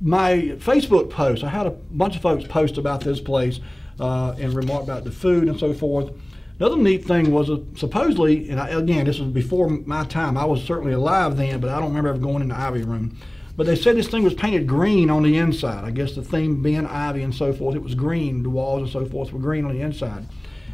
my Facebook post, I had a bunch of folks post about this place uh, and remark about the food and so forth. Another neat thing was uh, supposedly, and I, again, this was before my time. I was certainly alive then, but I don't remember ever going in the Ivy Room. But they said this thing was painted green on the inside. I guess the theme being ivy and so forth, it was green. The walls and so forth were green on the inside.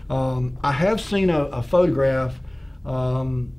Um, I have seen a, a photograph um,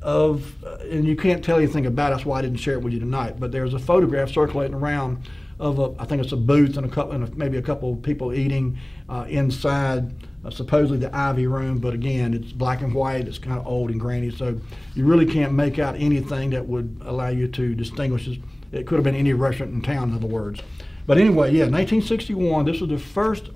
of, uh, and you can't tell anything about it, that's why I didn't share it with you tonight, but there's a photograph circulating around of a, I think it's a booth and a couple, and a, maybe a couple of people eating uh, inside uh, supposedly the Ivy Room, but again, it's black and white. It's kind of old and grainy, so you really can't make out anything that would allow you to distinguish. It, could have been any restaurant in town, in other words. But anyway, yeah, 1961. This was the first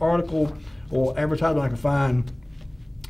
article or advertisement I could find.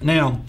Now,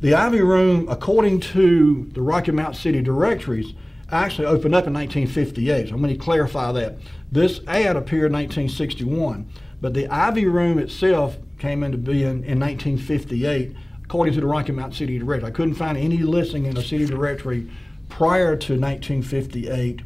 the Ivy Room, according to the Rocky Mount City directories, actually opened up in 1958. So I'm going to clarify that. This ad appeared in 1961, but the Ivy Room itself came into being in 1958, according to the Rocky Mount City Directory. I couldn't find any listing in the city directory prior to 1958,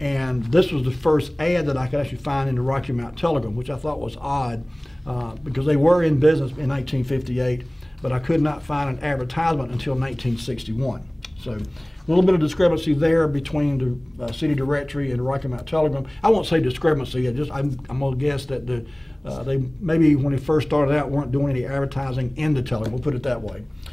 and this was the first ad that I could actually find in the Rocky Mount Telegram, which I thought was odd uh, because they were in business in 1958, but I could not find an advertisement until 1961. So a little bit of discrepancy there between the uh, city directory and the Rocky Mount Telegram. I won't say discrepancy. I just I'm, I'm gonna guess that the uh, they maybe when they first started out weren't doing any advertising in the Telegram. We'll put it that way.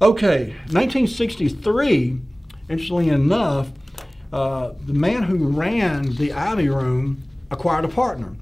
Okay, 1963. Interestingly enough, uh, the man who ran the Ivy Room acquired a partner.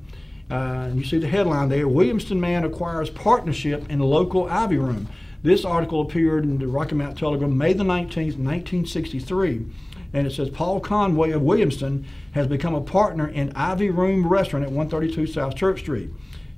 Uh, you see the headline there Williamston man acquires partnership in local Ivy Room. This article appeared in the Rocky Mount Telegram May the 19th, 1963. And it says Paul Conway of Williamston has become a partner in Ivy Room Restaurant at 132 South Church Street.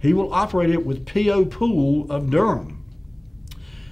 He will operate it with P.O. Pool of Durham.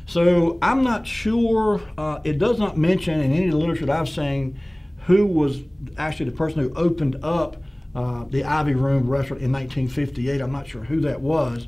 So I'm not sure, uh, it does not mention in any of the literature that I've seen who was actually the person who opened up uh, the Ivy Room restaurant in 1958. I'm not sure who that was,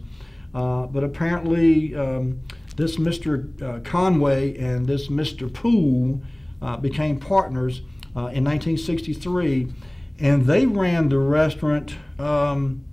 uh, but apparently um, this Mr. Uh, Conway and this Mr. Poole uh, became partners uh, in 1963, and they ran the restaurant um,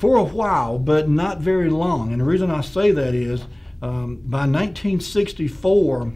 for a while, but not very long. And the reason I say that is um, by 1964,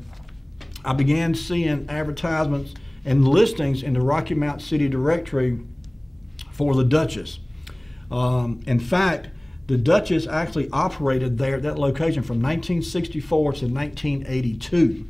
I began seeing advertisements and listings in the Rocky Mount City Directory for the Duchess. Um, in fact, the Duchess actually operated there at that location from 1964 to 1982.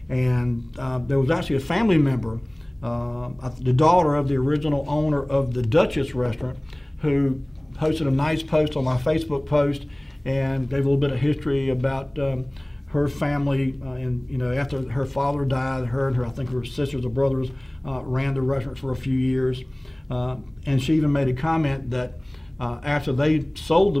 And uh, there was actually a family member, uh, the daughter of the original owner of the Duchess restaurant, who posted a nice post on my Facebook post and gave a little bit of history about um, her family. Uh, and you know, after her father died, her and her, I think her sisters or brothers, uh, ran the restaurant for a few years. Uh, and she even made a comment that uh, after they sold the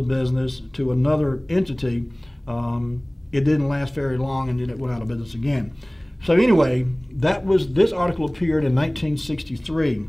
business to another entity, um, it didn't last very long, and then it went out of business again. So anyway, that was this article appeared in 1963,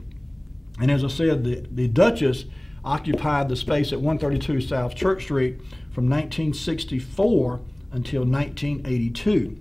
and as I said, the, the Duchess occupied the space at 132 South Church Street from 1964 until 1982.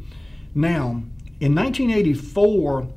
Now, in 1984,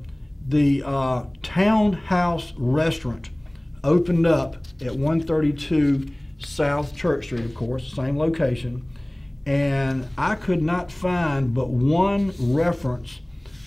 the uh, Townhouse Restaurant opened up at 132 South Church Street, of course, same location, and I could not find but one reference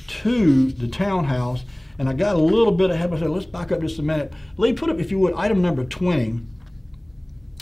to the townhouse, and I got a little bit ahead of myself. Let's back up just a minute. Lee, put up, if you would, item number 20.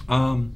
Um,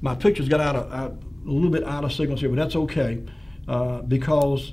my pictures got out of uh, a little bit out of sequence here, but that's okay uh, because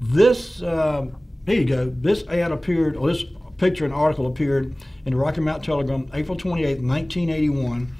this. Uh, here you go. This ad appeared, or this picture and article appeared in the Rocky Mount Telegram, April 28, 1981.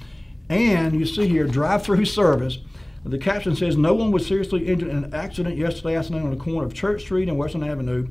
And you see here, drive-through service. The caption says, no one was seriously injured in an accident yesterday afternoon on the corner of Church Street and Western Avenue,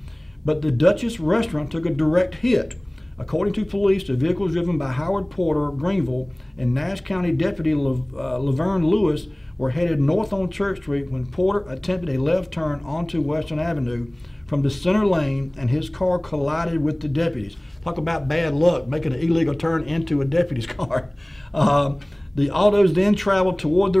but the Duchess restaurant took a direct hit. According to police, the vehicle driven by Howard Porter of Greenville and Nash County Deputy uh, Laverne Lewis were headed north on Church Street when Porter attempted a left turn onto Western Avenue from the center lane and his car collided with the deputies. Talk about bad luck, making an illegal turn into a deputy's car. Uh, the autos then traveled toward the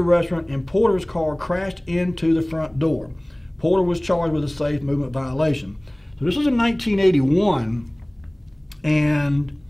restaurant and Porter's car crashed into the front door. Porter was charged with a safe movement violation. So this was in 1981, and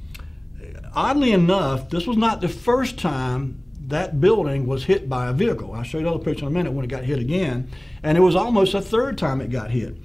oddly enough, this was not the first time that building was hit by a vehicle. I'll show you another picture in a minute when it got hit again, and it was almost a third time it got hit.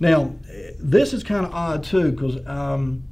Now, this is kind of odd too, because um,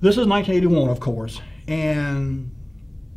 this is 1981, of course, and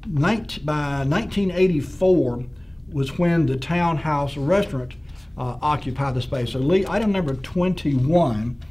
19, by 1984 was when the Townhouse Restaurant uh, occupied the space. So, Lee, item number 21,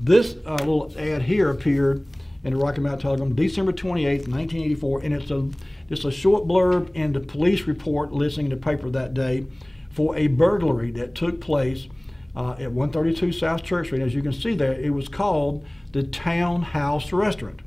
this uh, little ad here appeared in the Rocky Mount Telegram December 28, 1984, and it's a just a short blurb in the police report listing the paper that day for a burglary that took place uh, at 132 South Church Street. As you can see there, it was called the Townhouse Restaurant.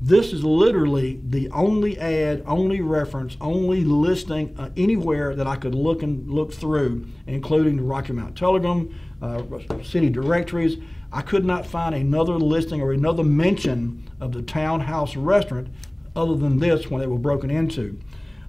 This is literally the only ad, only reference, only listing uh, anywhere that I could look and look through, including the Rocky Mount Telegram, uh, city directories. I could not find another listing or another mention of the Townhouse Restaurant other than this when they were broken into.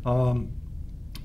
Um,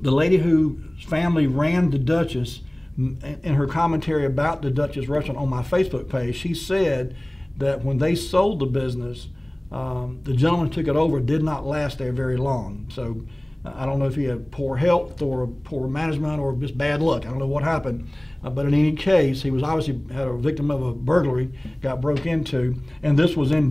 the lady whose family ran the Duchess in her commentary about the Duchess restaurant on my Facebook page, she said that when they sold the business, um, the gentleman took it over did not last there very long. So I don't know if he had poor health or poor management or just bad luck. I don't know what happened. Uh, but in any case, he was obviously had a victim of a burglary, got broke into, and this was in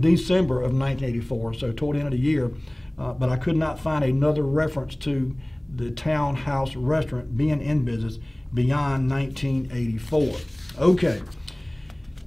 December of 1984. So toward the end of the year, uh, but I could not find another reference to the townhouse restaurant being in business beyond 1984. Okay.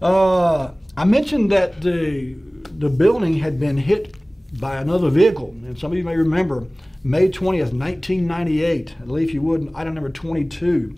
Uh, I mentioned that the the building had been hit by another vehicle, and some of you may remember May 20th, 1998. I believe you would, item number 22.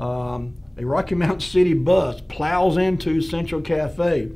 Um, a Rocky Mount City bus plows into Central Cafe.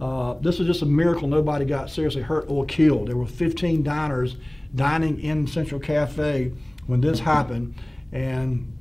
Uh, this is just a miracle nobody got seriously hurt or killed. There were 15 diners dining in Central Cafe when this happened, and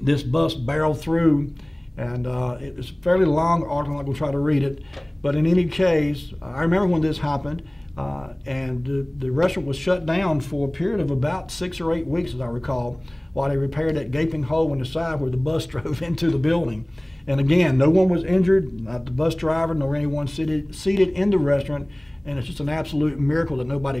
this bus barreled through. And uh, it's a fairly long article. I'm not going to try to read it. But in any case, I remember when this happened, uh, and the, the restaurant was shut down for a period of about six or eight weeks, as I recall, while they repaired that gaping hole in the side where the bus drove into the building. And again, no one was injured, not the bus driver nor anyone seated, seated in the restaurant. And it's just an absolute miracle that nobody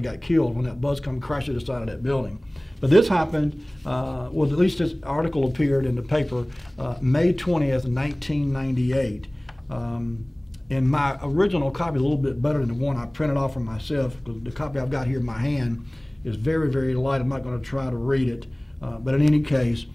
got killed when that bus come crashed to the side of that building. But this happened, uh, well, at least this article appeared in the paper uh, May 20th, 1998. Um, and my original copy is a little bit better than the one I printed off for myself because the copy I've got here in my hand is very, very light. I'm not going to try to read it. Uh, but in any case,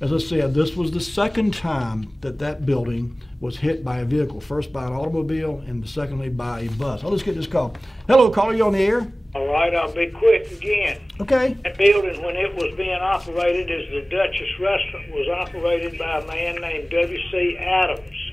as I said, this was the second time that that building was hit by a vehicle. First by an automobile, and secondly by a bus. I'll just get this call. Hello, caller, you on the air? All right, I'll be quick again. Okay. That building, when it was being operated as the Duchess Restaurant, was operated by a man named W.C. Adams.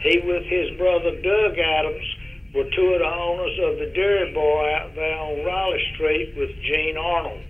He, with his brother Doug Adams, were two of the owners of the Dairy Bar out there on Raleigh Street with Gene Arnold.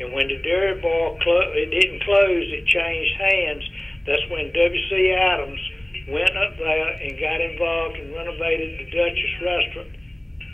And when the Dairy Bar clo- it didn't close, it changed hands. That's when W.C. Adams went up there and got involved and renovated the Duchess Restaurant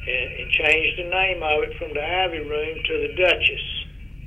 and, and changed the name of it from the Ivy Room to the Duchess.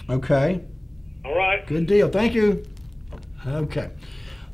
Okay. All right. Good deal. Thank you. Okay.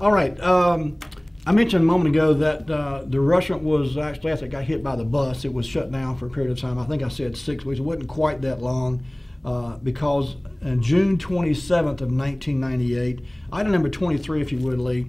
All right. Um, I mentioned a moment ago that uh, the restaurant was actually, after it got hit by the bus, it was shut down for a period of time. I think I said six weeks. It wasn't quite that long uh, because on June 27th of 1998, item number 23, if you would, Lee,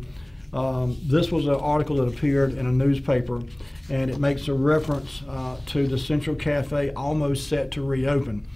um, this was an article that appeared in a newspaper, and it makes a reference uh, to the Central Cafe almost set to reopen.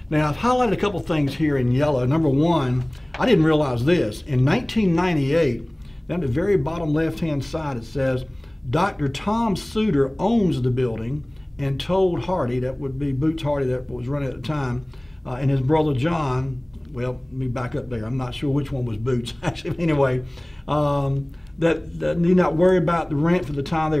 Now, I've highlighted a couple things here in yellow. Number one, I didn't realize this. In 1998, down the very bottom left-hand side, it says, Dr. Tom Suiter owns the building and told Hardy, that would be Boots Hardy that was running at the time, uh, and his brother John, well, let me back up there. I'm not sure which one was Boots, actually. Anyway, um, that, that need not worry about the rent for the time they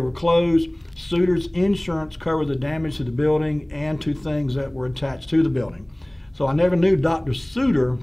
were closed. Suiter's insurance covered the damage to the building and to things that were attached to the building. So I never knew Dr. Suiter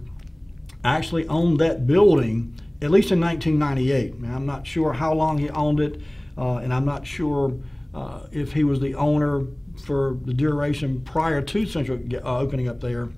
actually owned that building at least in 1998. Now, I'm not sure how long he owned it, uh, and I'm not sure uh, if he was the owner for the duration prior to Central uh, opening up there.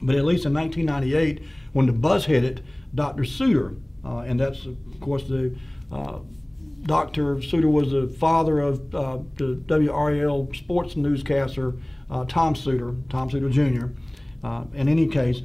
But at least in 1998, when the bus hit it, Dr. Suiter, uh, and that's of course the uh, Dr. Suiter was the father of uh, the WRAL sports newscaster Tom Suiter, Tom Suiter Jr. in any case,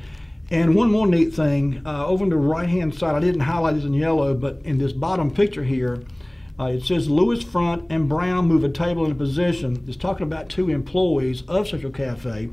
and one more neat thing, uh, over on the right hand side, I didn't highlight this in yellow, but in this bottom picture here, uh, it says Lewis Front and Brown move a table into position. It's talking about two employees of Central Cafe.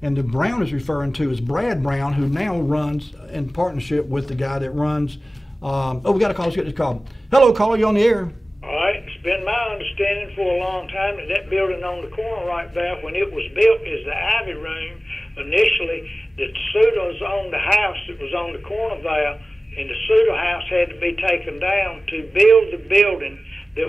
And the Brown is referring to is Brad Brown, who now runs in partnership with the guy that runs. Um, oh, we got a call. Let's get this call. Hello, caller. You on the air? All right. It's been my understanding for a long time that that building on the corner right there, when it was built, is the Ivy Room. Initially, the Suiters owned the house that was on the corner there, and the Suiter house had to be taken down to build the building that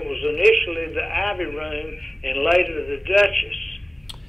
was initially the Ivy Room and later the Duchess.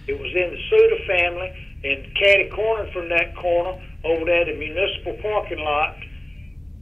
It was in the Suiter family, and catty corner from that corner over there, the municipal parking lot,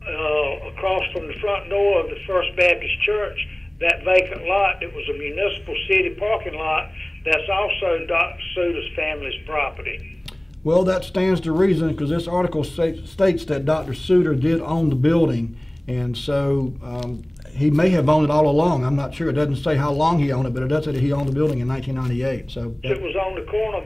uh, across from the front door of the First Baptist Church, that vacant lot that was a municipal city parking lot, that's also Dr. Suiter's family's property. Well, that stands to reason because this article states that Dr. Suiter did own the building, and so um, he may have owned it all along. I'm not sure. It doesn't say how long he owned it, but it does say that he owned the building in 1998. So it was on the corner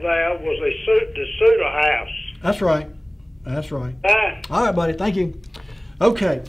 there was a Suiter, the Suiter house. That's right. That's right. Bye. All right, buddy. Thank you. Okay,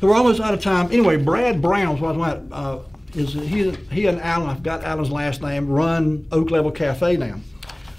so we're almost out of time. Anyway, Brad Brown, was uh, is he he and Alan. I've got Alan's last name. Run Oak Level Cafe now.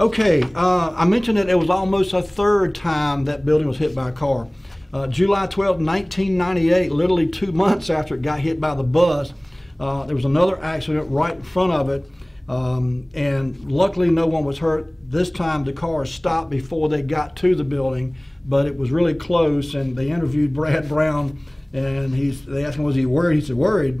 Okay, uh, I mentioned that it was almost a third time that building was hit by a car. Uh, July 12, 1998, literally two months after it got hit by the bus, uh, there was another accident right in front of it, um, and luckily no one was hurt. This time the car stopped before they got to the building, but it was really close. And they interviewed Brad Brown, and he's, they asked him, was he worried? He said, worried.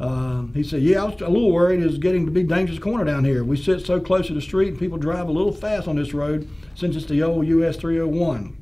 Um, he said, "Yeah, I was a little worried. It's getting to be dangerous corner down here. We sit so close to the street, and people drive a little fast on this road since it's the old US 301."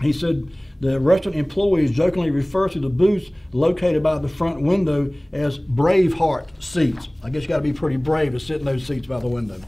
He said the restaurant employees jokingly refer to the booths located by the front window as Braveheart seats. I guess you got to be pretty brave to sit in those seats by the window.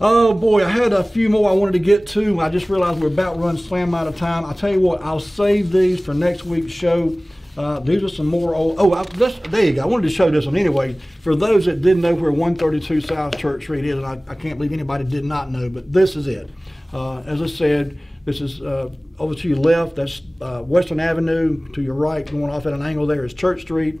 Oh boy, I had a few more I wanted to get to. I just realized we're about run slam out of time. I'll tell you what, I'll save these for next week's show. Uh, these are some more old. Oh, I, this, there you go. I wanted to show this one anyway. For those that didn't know where 132 South Church Street is, and I, I can't believe anybody did not know, but this is it. Uh, as I said, this is uh, over to your left. That's uh, Western Avenue. To your right, going off at an angle there is Church Street.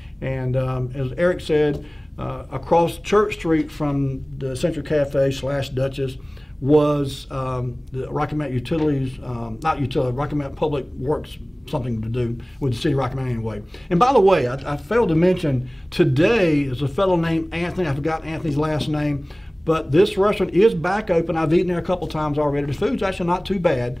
And um, as Eric said, uh, across Church Street from the Central Cafe slash Duchess was um, the Rocky Mount Utilities, um, not utility, Rocky Mount Public Works something to do with the city of Rocky Mount anyway. And by the way, I, I failed to mention today is a fellow named Anthony. I forgot Anthony's last name. But this restaurant is back open. I've eaten there a couple times already. The food's actually not too bad.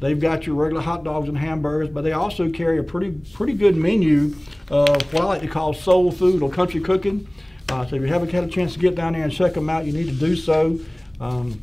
They've got your regular hot dogs and hamburgers, but they also carry a pretty pretty good menu of what I like to call soul food or country cooking. Uh, so if you haven't had a chance to get down there and check them out, you need to do so. Um,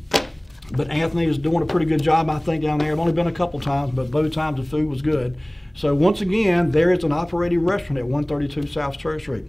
but Anthony is doing a pretty good job, I think, down there. I've only been a couple times, but both times the food was good. So once again, there is an operating restaurant at 132 South Church Street.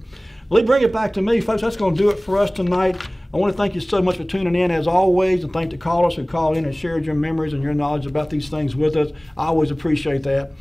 Lee, bring it back to me, folks. That's going to do it for us tonight. I want to thank you so much for tuning in, as always, and thank the callers who called in and shared your memories and your knowledge about these things with us. I always appreciate that.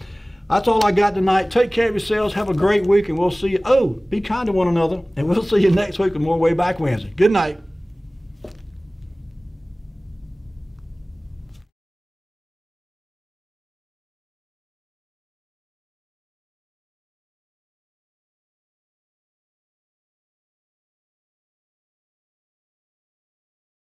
That's all I got tonight. Take care of yourselves. Have a great week, and we'll see you. Oh, be kind to one another, and we'll see you next week with more Wayback Wednesday. Good night.